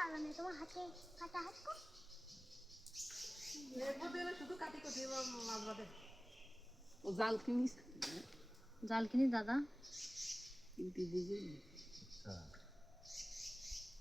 পারবে না তোমার হাতে হাতে হাত কর ও জাল কিনিস? জাল কিনি দাদা। কিন্তু বুঝি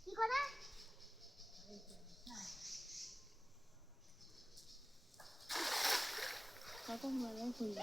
কি করে? কত হয়ে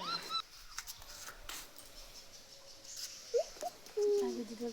যাবে দিতে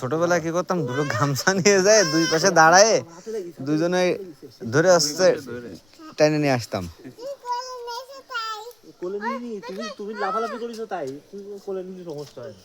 ছোটবেলায় কি করতাম? দুটো গামছা নিয়ে যায় দুই পাশে দাঁড়ায় দুজনে ধরে আসছে টেনে নিয়ে আসতাম। কি করে নেছে তাই কোলে নিয়ে তুমি তুমি লাফালাফি করিছো তাই। তুমি কোলে নিয়ে সমস্যা হয় না।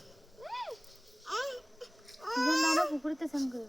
পুকুরিতে স্নান করবে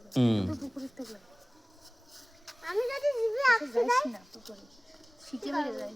তো পুকুরিতে গেলে আমি যদি জিভে আঁকতে না পুকুরে শীতে মেরে যায়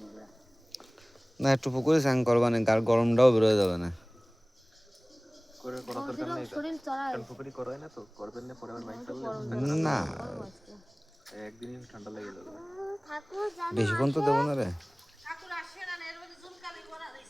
না একটু পুকুরে স্নান করবা না গার গরমটাও বেরোয় যাবে না। না ঠাকুর জানো বেশিক্ষণ তো দেবো না রে।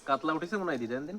কাতলা উঠেছে মনে হয় দিদান দিন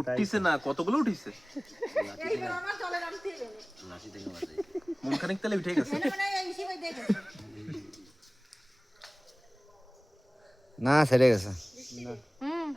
উঠিছে না কতগুলো উঠিছে? মন খানিক তাহলে উঠে গেছে। না ছেড়ে গেছে। হুম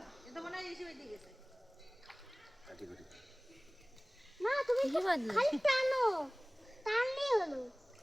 মা তুমি কি বাজে? খালি টানো। টানলেই হলো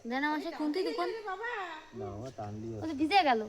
দেন আমার সে কোনটি দোকান না আমার টানলি ও ভিজে গেল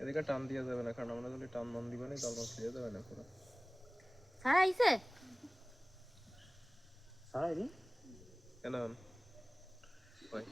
এদিকে টান দিয়া যাবে না কারণ আমরা যদি টান মন দিবা না তাহলে ছিঁড়ে যাবে না পুরো। সারা আইছে? সারাই নি কেন? ওই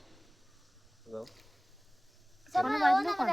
যাও। বাজলো কোন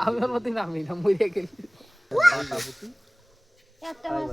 আমি ওর মধ্যে নামি গেলি। একটা মাছ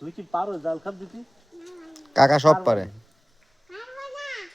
তুই কি পারো জাল খাপ দিতে? কাকা সব পারে।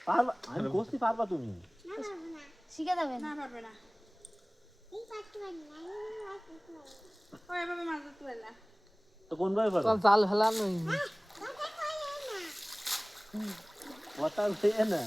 পারবা? আমি পারবা তুমি। না পারবে না শিখে যাবে না। এই পারতে পারি না আমি পারতে পারি না। তো কোন ভাবে পারো জাল ফেলা নই হয়ে না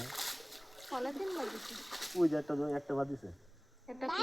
ওই যে একটা একটা বাদিছে একটা কি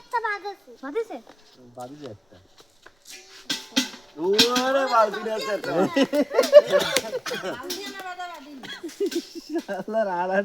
একটা বাদিছে একটা। ওরে বালতি শালার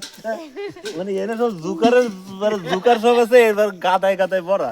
মানে এনে সব জুকারের মানে জুকার সব আছে এবার গাদায় গাদায় ভরা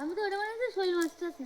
আমি তো ওটা মানে শৈল মাছটা আছে।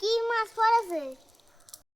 কি মাছ পড়েছে?